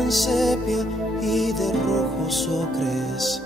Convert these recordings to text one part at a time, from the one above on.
en sepia y de rojos ocres.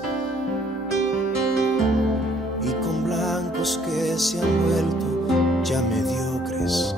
Y con blancos que se han vuelto ya mediocres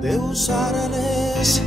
de usarles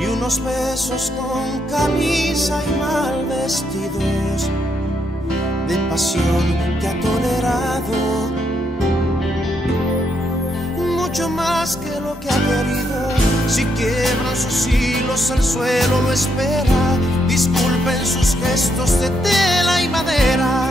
y unos besos con camisa y mal vestidos de pasión que ha tolerado mucho más que lo que ha querido. Si quiebran sus hilos, el suelo lo espera. Disculpen sus gestos de tela y madera,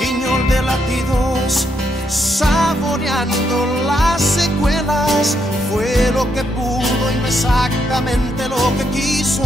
guiñol de latidos, saboreando las secuelas. Fue lo que pudo y no exactamente lo que quiso,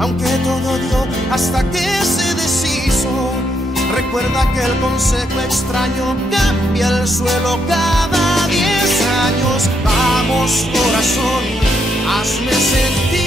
aunque todo dio hasta que se deshizo. Recuerda que el consejo extraño cambia el suelo cada diez años. Vamos, hazme sentir.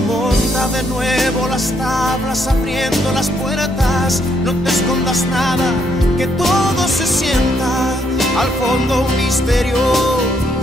Remonta de nuevo las tablas abriendo las puertas. No te escondas nada, que todo se sienta. Al fondo un misterio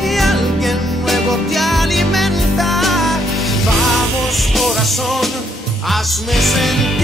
y alguien nuevo te alimenta. Vamos, corazón, hazme sentir.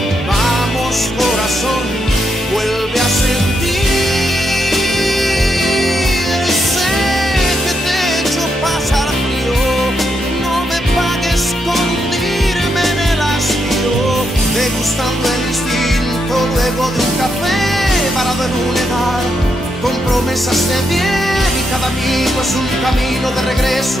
Promesas de bien y cada amigo es un camino de regreso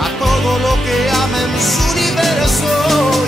a todo lo que ama en su universo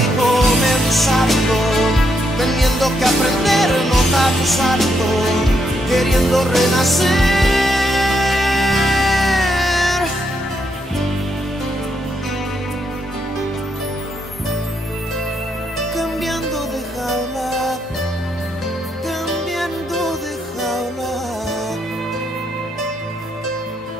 y comenzando teniendo que aprender no tanto salto, queriendo renacer